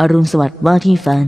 อรุณสวัสดิ์ว่าที่แฟน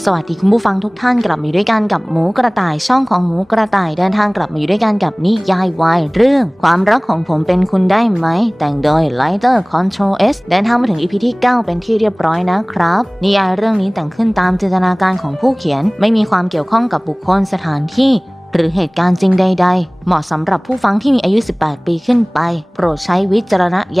สวัสดีคุณผู้ฟังทุกท่านกลับมาอยู่ด้วยกันกับหมูกระต่ายช่องของหมูกระต่ายเดินทางกลับมาอยู่ด้วยกันกับนิยายวายเรื่อง ความรักของผมเป็นคุณได้ไหม แต่งโดย Lighter Control S เดินทางมาถึง EP ที่ 9 เป็นที่เรียบร้อยนะครับ นิยายเรื่องนี้แต่งขึ้นตามจินตนาการของผู้เขียน ไม่มีความเกี่ยวข้องกับบุคคลสถานที่ หรือเหตุการณ์จริงใด ๆ เหมาะสำหรับผู้ฟังที่มีอายุ 18 ปีขึ้นไป โปรดใช้วิจารณญ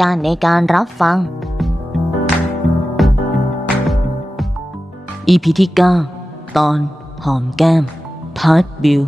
าณในการรับฟัง EP ที่ 9 ตอน หอมแก้มพาร์ทบิว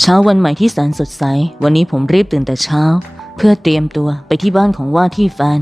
เช้าวันใหม่ที่แสนสดใส วันนี้ผมรีบตื่นแต่เช้า เพื่อเตรียมตัวไปที่บ้านของว่าที่แฟน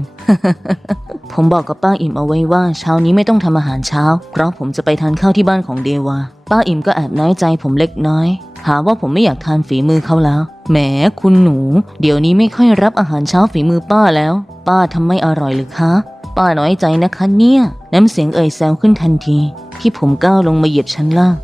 ผมบอกกับป้าอิ่มเอาไว้ว่าเช้านี้ไม่ต้องทำอาหารเช้า เพราะผมจะไปทานข้าวที่บ้านของเดวา ป้าอิ่มก็แอบน้อยใจผมเล็กน้อย หาว่าผมไม่อยากทานฝีมือเขาแล้ว แหมคุณหนู เดี๋ยวนี้ไม่ค่อยรับอาหารเช้าฝีมือป้าแล้ว ป้าทำไม่อร่อยหรือคะ ป้าน้อยใจนะคะเนี่ย น้ำเสียงเอ่ยแซวขึ้นทันที ที่ผมก้าวลงมาเหยียบชั้นล่าง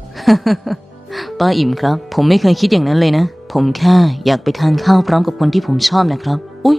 ป้าอิ่มครับ ผมไม่เคยคิดอย่างนั้นเลยนะ ผมแค่อยากไปทานข้าวพร้อมกับคนที่ผมชอบนะครับ อุ๊ย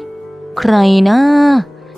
ใครนะ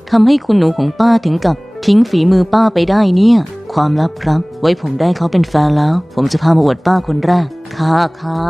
ทำให้คุณหนูของป้าถึงกับทิ้งฝีมือป้าไปได้เนี่ย ความลับครับ ไว้ผมได้เขาเป็นแฟนแล้ว ผมจะพามาอวดป้าคนแรก ค่ะค่ะ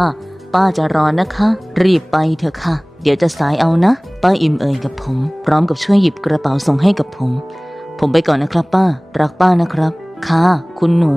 ป้าจะรอนะคะ รีบไปเถอะค่ะ เดี๋ยวจะสายเอานะ ป้าอิ่มเอ่ยกับผม พร้อมกับช่วยหยิบกระเป๋าส่งให้กับผม ผมไปก่อนนะครับป้า รักป้านะครับ ค่ะ คุณหนู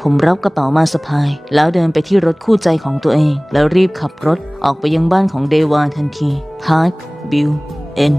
ผมรับกระเป๋ามาสะพาย แล้วเดินไปที่รถคู่ใจของตัวเอง แล้วรีบขับรถออกไปยังบ้านของเดวานทันทีพาร์ทบิลเอ็น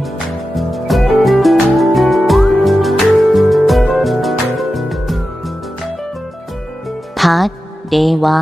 พาร์ทเดวา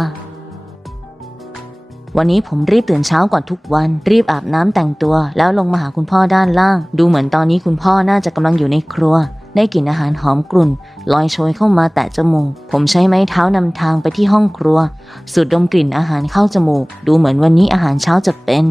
วันนี้ผมรีบตื่นเช้ากว่าทุกวัน รีบอาบน้ำแต่งตัว แล้วลงมาหาคุณพ่อด้านล่าง ดูเหมือนตอนนี้คุณพ่อน่าจะกำลังอยู่ในครัว ได้กลิ่นอาหารหอมกลุ่น ลอยโชยเข้ามาแตะจมูก ผมใช้ไม้เท้านำทางไปที่ห้องครัว สูดดมกลิ่นอาหารเข้าจมูก ดูเหมือนวันนี้อาหารเช้าจะเป็น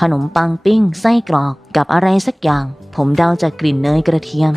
ขนมปังปิ้ง ไส้กรอกกับอะไรสักอย่าง ผมเดาจากกลิ่นเนยกระเทียม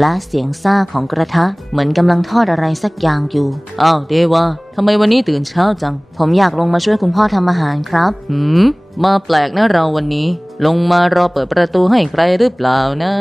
และเสียงซ่าของกระทะ เหมือนกำลังทอดอะไรสักอย่างอยู่อ้าวเดวาทำไมวันนี้ตื่นเช้าจัง ผมอยากลงมาช่วยคุณพ่อทำอาหารครับ หืม มาแปลกนะเราวันนี้ ลงมารอเปิดประตูให้ใครหรือเปล่านะ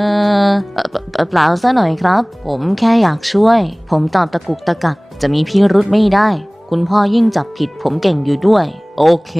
เปล่าเปล่าซะหน่อยครับ ผมแค่อยากช่วย ผมตอบตะกุกตะกักจะมีพิรุธไม่ได้ คุณพ่อยิ่งจับผิดผมเก่งอยู่ด้วย โอเค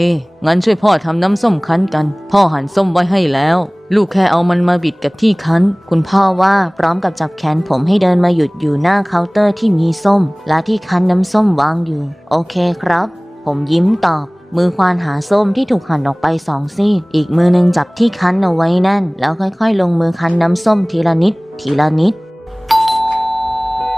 งั้นช่วยพ่อทำน้ำส้มคั้นกัน พ่อหั่นส้มไว้ให้แล้ว ลูกแค่เอามันมาบิดกับที่คั้น คุณพ่อว่าพร้อมกับจับแขนผมให้เดินมาหยุดอยู่หน้าเคาน์เตอร์ที่มีส้ม และที่คั้นน้ำส้มวางอยู่ โอเคครับ ผมยิ้มตอบ มือควานหาส้มที่ถูกหั่นออกไปสองซี่อีกมือหนึ่งจับที่คั้นเอาไว้แน่น แล้วค่อยๆ ลงมือคั้นน้ำส้มทีละนิด ทีละนิด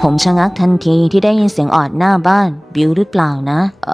ผมชะงักทันทีที่ได้ยินเสียงออดหน้าบ้าน บิวหรือเปล่านะ เอ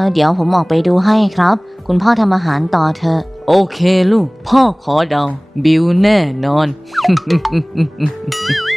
อเดี๋ยวผมออกไปดูให้ครับ คุณพ่อทำอาหารต่อเถอะ โอเคลูก พ่อขอเดา บิวแน่นอน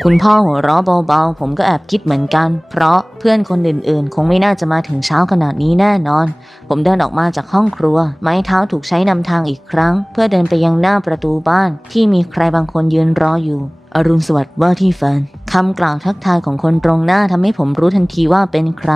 คุณพ่อหัวเราะเบาๆ ผมก็แอบคิดเหมือนกัน เพราะเพื่อนคนอื่นๆ คงไม่น่าจะมาถึงเช้าขนาดนี้แน่นอน ผมเดินออกมาจากห้องครัว ไม้เท้าถูกใช้นำทางอีกครั้ง เพื่อเดินไปยังหน้าประตูบ้าน ที่มีใครบางคนยืนรออยู่อรุณสวัสดิ์ว่าที่แฟนคำกล่าวทักทายของคนตรงหน้าทำให้ผมรู้ทันทีว่าเป็นใคร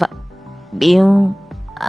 บบิว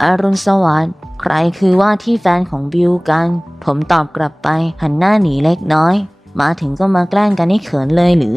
อรุณสวัสดิ์ ใครคือว่าที่แฟนของบิวกัน ผมตอบกลับไปหันหน้าหนีเล็กน้อย มาถึงก็มาแกล้งกันให้เขินเลยหรือ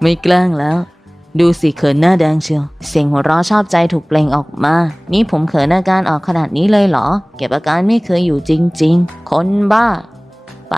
ไม่แกล้งแล้ว ดูสิเขินหน้าแดงเชียว เสียงหัวเราะชอบใจถูกเปล่งออกมา นี่ผมเขินอาการออกขนาดนี้เลยเหรอ เก็บอาการไม่เคยอยู่จริง ๆ คนบ้า ไป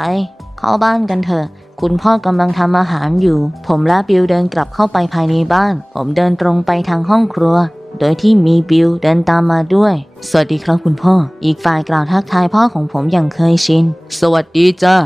เข้าบ้านกันเถอะคุณพ่อกำลังทำอาหารอยู่ ผมและบิวเดินกลับเข้าไปภายในบ้าน ผมเดินตรงไปทางห้องครัว โดยที่มีบิวเดินตามมาด้วย สวัสดีครับคุณพ่อ อีกฝ่ายกล่าวทักทายพ่อของผมอย่างเคยชิน สวัสดีจ้า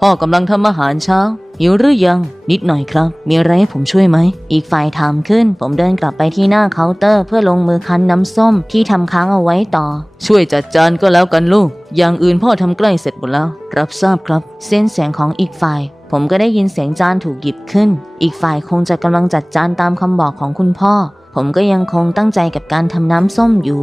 พ่อกำลังทำอาหารเช้าหิวหรือยัง นิดหน่อยครับ มีอะไรให้ผมช่วยไหม อีกฝ่ายถามขึ้น ผมเดินกลับไปที่หน้าเคาน์เตอร์เพื่อลงมือคั้นน้ำส้มที่ทำค้างเอาไว้ต่อ ช่วยจัดจานก็แล้วกันลูก อย่างอื่นพ่อทำใกล้เสร็จหมดแล้ว รับทราบครับ เส้นเสียงของอีกฝ่ายผมก็ได้ยินเสียงจานถูกหยิบขึ้น อีกฝ่ายคงจะกำลังจัดจานตามคำบอกของคุณพ่อ ผมก็ยังคงตั้งใจกับการทำน้ำส้มอยู่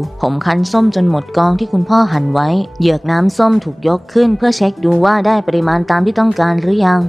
ผมคั้นส้มจนหมดกองที่คุณพ่อหั่นไว้ เหยือกน้ำส้มถูกยกขึ้น เพื่อเช็คดูว่าได้ปริมาณตามที่ต้องการหรือยัง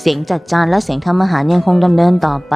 เสียงจัดจานและเสียงทำอาหารยังคงดำเนินต่อไป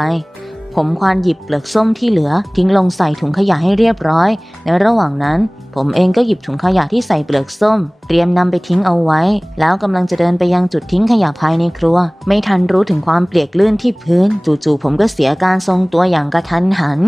ผมควานหยิบเปลือกส้มที่เหลือ ทิ้งลงใส่ถุงขยะให้เรียบร้อย ในระหว่างนั้น ผมเองก็หยิบถุงขยะที่ใส่เปลือกส้ม เตรียมนำไปทิ้งเอาไว้ แล้วกำลังจะเดินไปยังจุดทิ้งขยะภายในครัว ไม่ทันรู้ถึงความเปียกลื่นที่พื้น จู่ๆผมก็เสียการทรงตัวอย่างกระทันหัน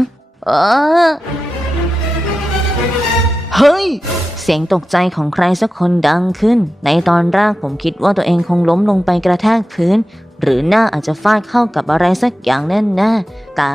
เออเฮ้ย เสียงตกใจของใครสักคนดังขึ้น ในตอนแรกผมคิดว่าตัวเองคงล้มลงไปกระแทกพื้น หรือหน้าอาจจะฟาดเข้ากับอะไรสักอย่างแน่แน่ๆแต่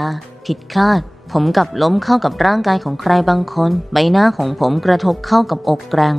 ผิดคาด ผมกลับล้มเข้ากับร่างกายของใครบางคน ใบหน้าของผมกระทบเข้ากับอกแกรง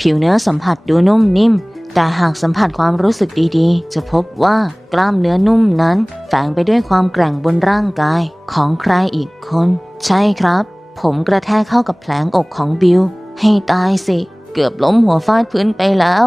ผิวเนื้อสัมผัสดูนุ่มนิ่ม แต่หากสัมผัสความรู้สึกดีๆ จะพบว่ากล้ามเนื้อนุ่มนั้น แฝงไปด้วยความแกร่งบนร่างกายของใครอีกคน ใช่ครับ ผมกระแทกเข้ากับแผลงอกของบิล ให้ตายสิ เกือบล้มหัวฟาดพื้นไปแล้ว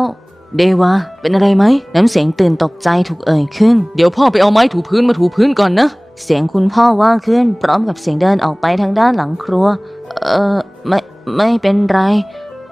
เดวาเป็นอะไรไหม น้ำเสียงตื่นตกใจถูกเอ่ยขึ้น เดี๋ยวพ่อไปเอาไม้ถูพื้นมาถูพื้นก่อนนะ เสียงคุณพ่อว่าขึ้น พร้อมกับเสียงเดินออกไปทางด้านหลังครัว เออไม่ไม่เป็นไร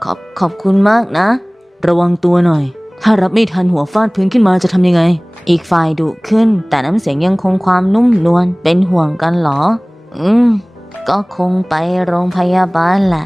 ขอบขอบคุณมากนะ ระวังตัวหน่อย ถ้ารับไม่ทันหัวฟาดพื้นขึ้นมาจะทำยังไง อีกฝ่ายดุขึ้น แต่น้ำเสียงยังคงความนุ่มนวลเป็นห่วงกันเหรอ อืม ก็คงไปโรงพยาบาลแหละ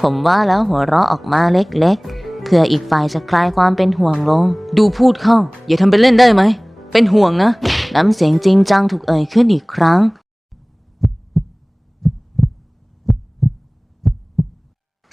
ผมว่าแล้วหัวเราะออกมาเล็กๆ เพื่ออีกฝ่ายจะคลายความเป็นห่วงลง ดูพูดเข้า อย่าทำเป็นเล่นได้ไหม เป็นห่วงนะ น้ำเสียงจริงจังถูกเอ่ยขึ้นอีกครั้ง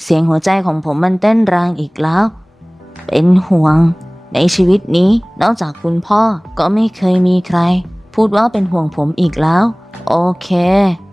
เสียงหัวใจของผมมันเต้นแรงอีกแล้ว เป็นห่วง ในชีวิตนี้นอกจากคุณพ่อก็ไม่เคยมีใคร พูดว่าเป็นห่วงผมอีกแล้ว โอเค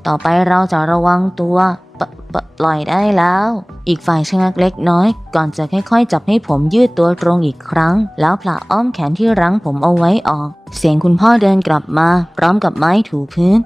ต่อไปเราจะระวังตัวปปปล่อยได้แล้ว อีกฝ่ายชะงักเล็กน้อย ก่อนจะค่อยๆ จับให้ผมยืดตัวตรงอีกครั้ง แล้วผละอ้อมแขนที่รั้งผมเอาไว้ออก เสียงคุณพ่อเดินกลับมา พร้อมกับไม้ถูพื้น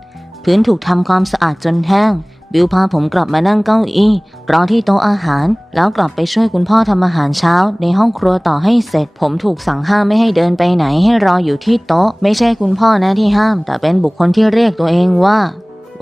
พื้นถูกทำความสะอาดจนแห้ง บิวพาผมกลับมานั่งเก้าอี้รอที่โต๊ะอาหาร แล้วกลับไปช่วยคุณพ่อทำอาหารเช้า ในห้องครัวต่อให้เสร็จ ผมถูกสั่งห้ามไม่ให้เดินไปไหนให้รออยู่ที่โต๊ะ ไม่ใช่คุณพ่อนะที่ห้าม แต่เป็นบุคคลที่เรียกตัวเองว่า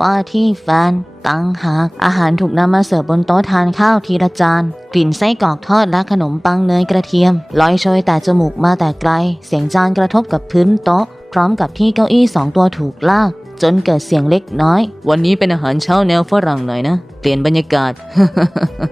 ว่าที่แฟนตังหากอาหารถูกนำมาเสิร์ฟบนโต๊ะทานข้าวทีละจาน กลิ่นไส้กรอกทอดและขนมปังเนยกระเทียม ลอยโชยแต่จมูกมาแต่ไกล เสียงจานกระทบกับพื้นโต๊ะ พร้อมกับที่เก้าอี้สองตัวถูกลาก จนเกิดเสียงเล็กน้อย วันนี้เป็นอาหารเช้าแนวฝรั่งหน่อยนะ เปลี่ยนบรรยากาศ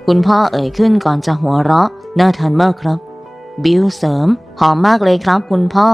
คุณพ่อเอ่ยขึ้นก่อนจะหัวเราะ น่าทานมากครับ บิลเสริม หอมมากเลยครับคุณพ่อ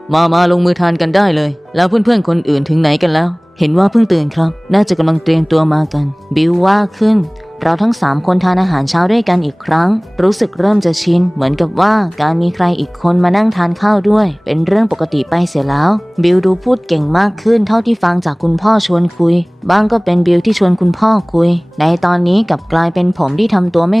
มามาลงมือทานกันได้เลย แล้วเพื่อนๆคนอื่นถึงไหนกันแล้ว เห็นว่าเพิ่งตื่นครับ น่าจะกำลังเตรียมตัวมากัน บิลว่าขึ้น เราทั้งสามคนทานอาหารเช้าด้วยกันอีกครั้ง รู้สึกเริ่มจะชิน เหมือนกับว่าการมีใครอีกคนมานั่งทานข้าวด้วย เป็นเรื่องปกติไปเสียแล้ว บิลดูพูดเก่งมากขึ้นเท่าที่ฟังจากคุณพ่อชวนคุย บ้างก็เป็นบิลที่ชวนคุณพ่อคุย ในตอนนี้กับกลายเป็นผมที่ทำตัวไม่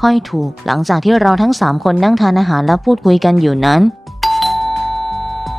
ค่อยถูก หลังจากที่เราทั้งสามคนนั่งทานอาหารและพูดคุยกันอยู่นั้น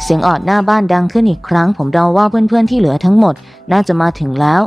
เสียงออดหน้าบ้านดังขึ้นอีกครั้ง ผมเดาว่าเพื่อนๆที่เหลือทั้งหมด น่าจะมาถึงแล้ว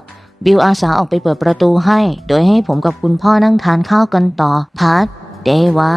บิลอาสาออกไปเปิดประตูให้ โดยให้ผมกับคุณพ่อนั่งทานข้าวกันต่อพาร์ทเดวา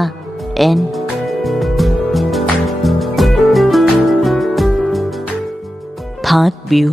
เอ็นพาร์ทบิล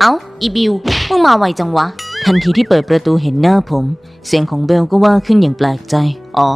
เอ้า อีบิลมึงมาไวจังวะ ทันทีที่เปิดประตูเห็นหน้าผม เสียงของเบลก็ว่าขึ้นอย่างแปลกใจ อ๋อ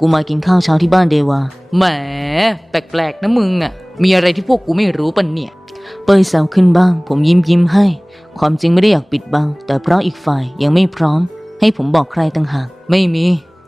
กูมากินข้าวเช้าที่บ้านเดวา แหม แปลกๆนะมึงน่ะ มีอะไรที่พวกกูไม่รู้ปะเนี่ย เปยแซวขึ้นบ้าง ผมยิ้มยิ้มให้ ความจริงไม่ได้อยากปิดบัง แต่เพราะอีกฝ่ายยังไม่พร้อม ให้ผมบอกใครต่างหาก ไม่มี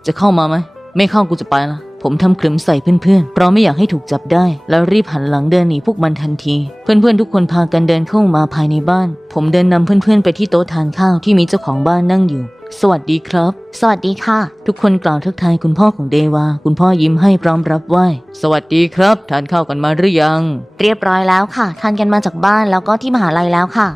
จะเข้ามาไหม ไม่เข้ากูจะไปละผมทำครึมใส่เพื่อนๆ เพราะไม่อยากให้ถูกจับได้ แล้วรีบหันหลังเดินหนีพวกมันทันที เพื่อนๆ ทุกคนพากันเดินเข้ามาภายในบ้าน ผมเดินนำเพื่อนๆ ไปที่โต๊ะทานข้าวที่มีเจ้าของบ้านนั่งอยู่ สวัสดีครับ สวัสดีค่ะ ทุกคนกล่าวทักทายคุณพ่อของเดวา คุณพ่อยิ้มให้พร้อมรับไหว้สวัสดีครับ ทานข้าวกันมาหรือยัง เรียบร้อยแล้วค่ะ ทานกันมาจากบ้านแล้วก็ที่มหาลัยแล้วค่ะ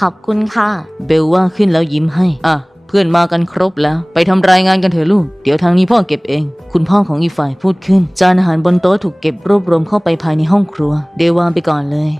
ขอบคุณค่ะ เบลว่าขึ้นแล้วยิ้มให้ อะ เพื่อนมากันครบแล้ว ไปทำรายงานกันเถอะลูก เดี๋ยวทางนี้พ่อเก็บเอง คุณพ่อของอีกฝ่ายพูดขึ้น จานอาหารบนโต๊ะถูกเก็บรวบรวมเข้าไปภายในห้องครัว เดวางไปก่อนเลย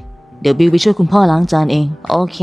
เดี๋ยวบิวไปช่วยคุณพ่อล้างจานเอง โอเค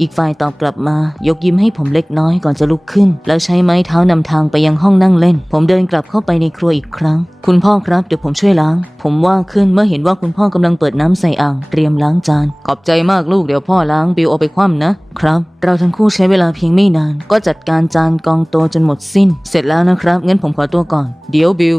อีกฝ่ายตอบกลับมา ยกยิ้มให้ผมเล็กน้อยก่อนจะลุกขึ้น แล้วใช้ไม้เท้านำทางไปยังห้องนั่งเล่น ผมเดินกลับเข้าไปในครัวอีกครั้ง คุณพ่อครับเดี๋ยวผมช่วยล้าง ผมว่าขึ้นเมื่อเห็นว่าคุณพ่อกำลังเปิดน้ำใส่อ่างเตรียมล้างจาน ขอบใจมากลูกเดี๋ยวพ่อล้างบิวเอาไปคว่ำนะครับ เราทั้งคู่ใช้เวลาเพียงไม่นาน ก็จัดการจานกองโตจนหมดสิ้น เสร็จแล้วนะครับงั้นผมขอตัวก่อน เดี๋ยวบิว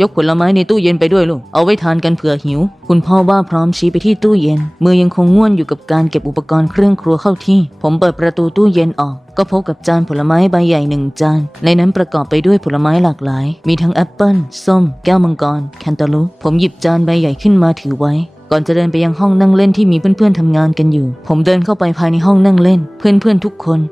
ยกผลไม้ในตู้เย็นไปด้วยลูก เอาไว้ทานกันเผื่อหิว คุณพ่อว่าพร้อมชี้ไปที่ตู้เย็น มือยังคงง่วนอยู่กับการเก็บอุปกรณ์เครื่องครัวเข้าที่ ผมเปิดประตูตู้เย็นออก ก็พบกับจานผลไม้ใบใหญ่หนึ่งจาน ในนั้นประกอบไปด้วยผลไม้หลากหลาย มีทั้งแอปเปิ้ล ส้ม แก้วมังกร แคนตาลูปผมหยิบจานใบใหญ่ขึ้นมาถือไว้ ก่อนจะเดินไปยังห้องนั่งเล่นที่มีเพื่อนๆทำงานกันอยู่ ผมเดินเข้าไปภายในห้องนั่งเล่น เพื่อนๆทุกคน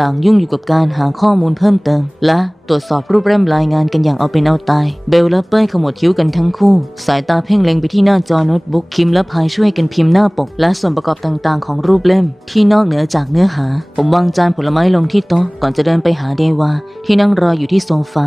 ต่างยุ่งอยู่กับการหาข้อมูลเพิ่มเติม และตรวจสอบรูปเล่มรายงานกันอย่างเอาเป็นเอาตาย เบลและเป้ยขมวดคิ้วกันทั้งคู่ สายตาเพ่งเล็งไปที่หน้าจอโน้ตบุ๊กคิมและพายช่วยกันพิมพ์หน้าปก และส่วนประกอบต่างๆ ของรูปเล่ม ที่นอกเหนือจากเนื้อหา ผมวางจานผลไม้ลงที่โต๊ะก่อนจะเดินไปหาเดวาที่นั่งรออยู่ที่โซฟา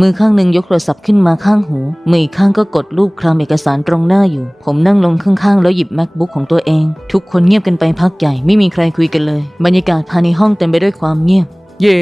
มือข้างหนึ่งยกโทรศัพท์ขึ้นมาข้างหู มืออีกข้างก็กดรูปคลำเอกสารตรงหน้าอยู่ ผมนั่งลงข้างๆ แล้วหยิบ macbook ของตัวเอง ทุกคนเงียบกันไปพักใหญ่ไม่มีใครคุยกันเลย บรรยากาศภายในห้องเต็มไปด้วยความเงียบ เย่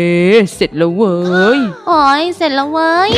เสร็จแล้วเว้ย โอ้ยเสร็จแล้วเว้ย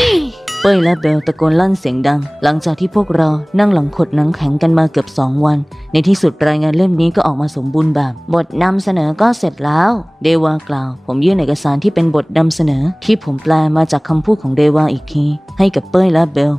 เป้ยและเบลตะโกนลั่นเสียงดัง หลังจากที่พวกเรานั่งหลังขดหนังแข็งกันมาเกือบสองวัน ในที่สุดรายงานเล่มนี้ก็ออกมาสมบูรณ์แบบ บทนำเสนอก็เสร็จแล้ว เดวากล่าว ผมยื่นเอกสารที่เป็นบทนำเสนอ ที่ผมแปลมาจากคำพูดของเดวาอีกที ให้กับเป้ยและเบล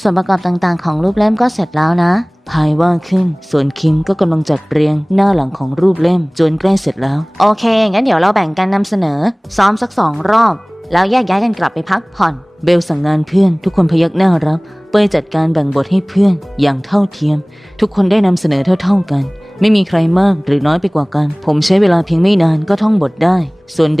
ส่วนประกอบต่างๆ ของรูปเล่มก็เสร็จแล้วนะพายว่าขึ้น ส่วนคิมก็กำลังจัดเรียงหน้าหลังของรูปเล่มจนใกล้เสร็จแล้ว โอเค งั้นเดี๋ยวเราแบ่งกันนำเสนอ ซ้อมสักสองรอบ แล้วแยกย้ายกันกลับไปพักผ่อน เบลสั่งงานเพื่อนทุกคนพยักหน้ารับ เป้ยจัดการแบ่งบทให้เพื่อนอย่างเท่าเทียม ทุกคนได้นำเสนอเท่าๆกัน ไม่มีใครมากหรือน้อยไปกว่ากัน ผมใช้เวลาเพียงไม่นานก็ท่องบทได้ ส่วนเ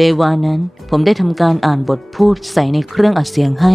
ดวานั้น ผมได้ทำการอ่านบทพูดใส่ในเครื่องอัดเสียงให้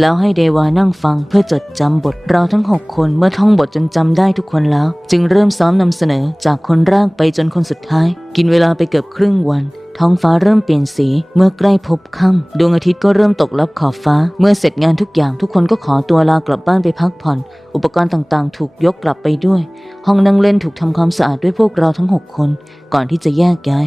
แล้วให้เดวานั่งฟังเพื่อจดจำบทเราทั้งหกคนเมื่อท่องบทจนจำได้ทุกคนแล้ว จึงเริ่มซ้อมนำเสนอจากคนแรกไปจนคนสุดท้าย กินเวลาไปเกือบครึ่งวัน ท้องฟ้าเริ่มเปลี่ยนสีเมื่อใกล้พบค่ำดวงอาทิตย์ก็เริ่มตกลับขอบฟ้า เมื่อเสร็จงานทุกอย่างทุกคนก็ขอตัวลากลับบ้านไปพักผ่อน อุปกรณ์ต่างๆ ถูกยกกลับไปด้วย ห้องนั่งเล่นถูกทำความสะอาดด้วยพวกเราทั้ง 6 คน ก่อนที่จะแยกย้าย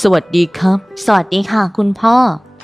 สวัสดีครับ สวัสดีค่ะ คุณพ่อ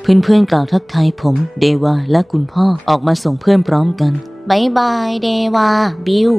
เพื่อนๆกล่าวทักทายผม เดวาและคุณพ่อออกมาส่งเพื่อนพร้อมกันบายบายเดวาบิว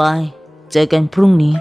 บายเจอกันพรุ่งนี้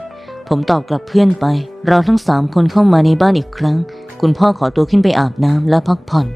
ผมตอบกลับเพื่อนไป เราทั้งสามคนเข้ามาในบ้านอีกครั้ง คุณพ่อขอตัวขึ้นไปอาบน้ำและพักผ่อน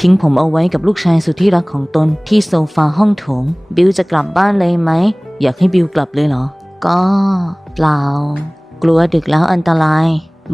ทิ้งผมเอาไว้กับลูกชายสุดที่รักของตนที่โซฟาห้องโถง บิวจะกลับบ้านเลยไหม อยากให้บิวกลับเลยเหรอ ก็เปล่า กลัวดึกแล้วอันตราย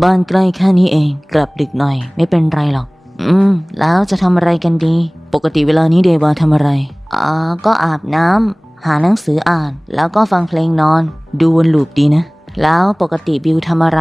บ้านใกล้แค่นี้เอง กลับดึกหน่อย ไม่เป็นไรหรอก อืม แล้วจะทำอะไรกันดี ปกติเวลานี้เดวาทำอะไรอ่าก็อาบน้ำหาหนังสืออ่าน แล้วก็ฟังเพลงนอน ดูวนลูปดีนะ แล้วปกติบิวทำอะไร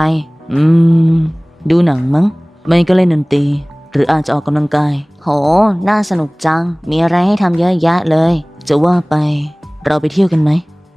อืม ดูหนังมั้ง ไม่ก็เล่นดนตรี หรืออาจจะออกกำลังกาย โห น่าสนุกจัง มีอะไรให้ทำเยอะแยะเลย จะว่าไป เราไปเที่ยวกันไหม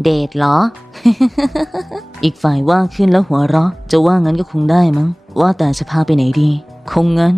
เดทเหรอ อีกฝ่ายว่าขึ้นแล้วหัวเราะ จะว่างั้นก็คงได้มั้ง ว่าแต่จะพาไปไหนดี คงงั้น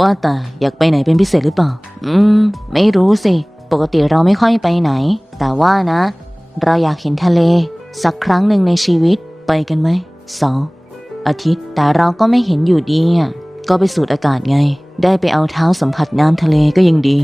ว่าแต่อยากไปไหนเป็นพิเศษหรือเปล่า อืม ไม่รู้สิ ปกติเราไม่ค่อยไปไหน แต่ว่านะ เราอยากเห็นทะเล สักครั้งหนึ่งในชีวิต ไปกันไหมสาร์ อาทิตย์ แต่เราก็ไม่เห็นอยู่ดีอะก็ไปสูดอากาศไง ได้ไปเอาเท้าสัมผัสน้ำทะเลก็ยังดี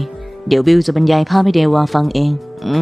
เดี๋ยวบิวจะบรรยายภาพให้เดวาฟังเอง อื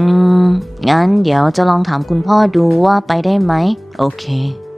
ม งั้นเดี๋ยวจะลองถามคุณพ่อดูว่าไปได้ไหม โอเค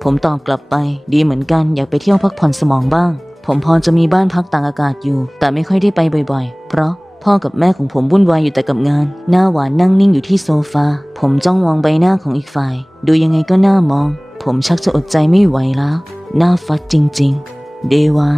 ผมตอบกลับไป ดีเหมือนกันอยากไปเที่ยวพักผ่อนสมองบ้าง ผมพอจะมีบ้านพักต่างอากาศอยู่ แต่ไม่ค่อยได้ไปบ่อยๆ เพราะพ่อกับแม่ของผมวุ่นวายอยู่แต่กับงาน หน้าหวานนั่งนิ่งอยู่ที่โซฟา ผมจ้องมองใบหน้าของอีกฝ่าย ดูยังไงก็น่ามอง ผมชักจะอดใจไม่ไหวแล้ว น้าฟัดจริง ๆ เดวา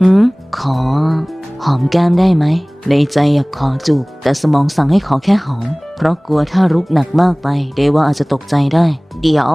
หืมขอ หอมแก้มได้ไหม ในใจอยากขอจูบ แต่สมองสั่งให้ขอแค่หอม เพราะกลัวถ้ารุกหนักมากไป เดวาอาจจะตกใจได้ เดี๋ยว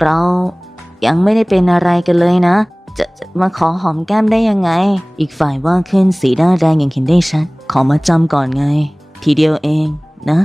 เรายังไม่ได้เป็นอะไรกันเลยนะ จะจะมาขอหอมแก้มได้ยังไง อีกฝ่ายว่าขึ้นสีหน้าแดงอย่างเห็นได้ชัด ขอมาจำก่อนไง ทีเดียวเองนะ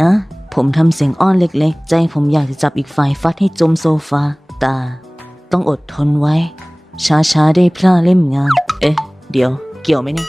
นะ ผมทำเสียงอ้อนเล็ก ๆ ใจผมอยากจะจับอีกฝ่ายฟัดให้จมโซฟาแต่ ต้องอดทนไว้ ช้าๆได้พลาเล่มงานเอ๊ะ เดี๋ยว เกี่ยวไหมเนี่ย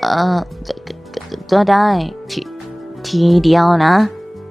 เออก็ก็ก็ก็ได้ทีทีเดียวนะ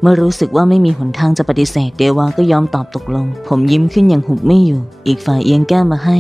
เมื่อรู้สึกว่าไม่มีหนทางจะปฏิเสธ เดวาก็ยอมตอบตกลง ผมยิ้มขึ้นอย่างหุบไม่อยู่ อีกฝ่ายเอียงแก้มมาให้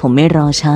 ผมไม่รอช้า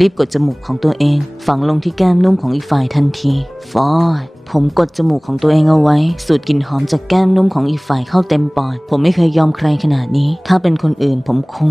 รีบกดจมูกของตัวเอง ฝังลงที่แก้มนุ่มของอีกฝ่ายทันที ฟอด ผมกดจมูกของตัวเองเอาไว้ สูดกลิ่นหอมจากแก้มนุ่มของอีกฝ่ายเข้าเต็มปอด ผมไม่เคยยอมใครขนาดนี้ ถ้าเป็นคนอื่นผมคง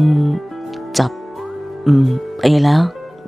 จับ อืมไปแล้ว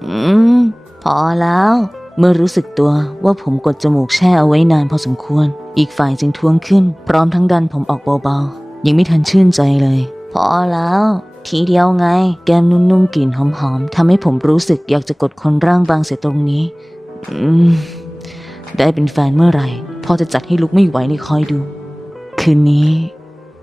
อืม พอแล้ว เมื่อรู้สึกตัวว่าผมกดจมูกแช่เอาไว้นานพอสมควร อีกฝ่ายจึงทวงขึ้น พร้อมทั้งดันผมออกเบาๆ ยังไม่ทันชื่นใจเลย พอแล้วทีเดียวไง แก้มนุ่มๆกลิ่นหอมๆทำให้ผมรู้สึกอยากจะกดคนร่างบางเสียตรงนี้ อืม ได้เป็นแฟนเมื่อไหร่พ่อจะจัดให้ลุกไม่ไหวนี่คอยดู คืนนี้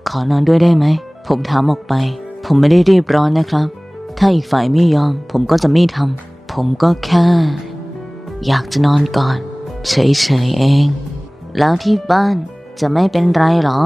ขอนอนด้วยได้ไหม ผมถามออกไป ผมไม่ได้รีบร้อนนะครับ ถ้าอีกฝ่ายไม่ยอม ผมก็จะไม่ทำผมก็แค่ อยากจะนอนก่อน เฉยๆเอง แล้วที่บ้านจะไม่เป็นไรหรอ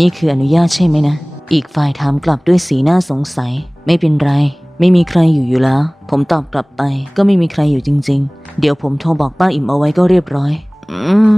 นี่คืออนุญาตใช่ไหมนะ อีกฝ่ายถามกลับด้วยสีหน้าสงสัย ไม่เป็นไร ไม่มีใครอยู่อยู่แล้ว ผมตอบกลับไป ก็ไม่มีใครอยู่จริง ๆ เดี๋ยวผมโทรบอกป้าอิ่มเอาไว้ก็เรียบร้อย อืม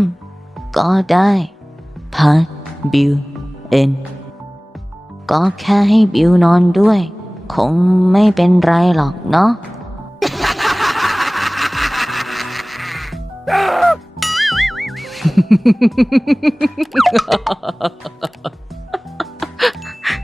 ก็ได้พัทบิวเอ็นก็แค่ให้บิวนอนด้วย คงไม่เป็นไรหรอกเนาะ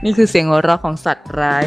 นี่คือเสียงหัวเราะของสัตว์ร้าย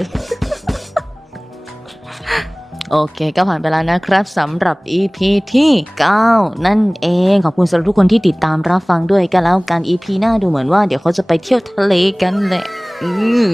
โอเค ก็ผ่านไปแล้วนะครับสำหรับ EP ที่ 9 นั่นเอง ขอบคุณสำหรับทุกคนที่ติดตามรับฟังด้วยกันแล้วกัน EP หน้าดูเหมือนว่าเดี๋ยวเขาจะไปเที่ยวทะเลกันแหละอืม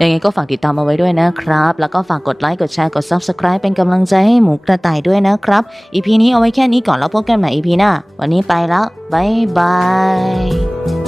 ยังไงก็ฝากติดตามเอาไว้ด้วยนะครับ แล้วก็ฝากกดไลค์ กดแชร์ กด Subscribe เป็นกำลังใจให้หมูกระต่ายด้วยนะครับ EP นี้เอาไว้แค่นี้ก่อนแล้วพบกันใหม่ EP หน้า วันนี้ไปแล้ว บ๊ายบาย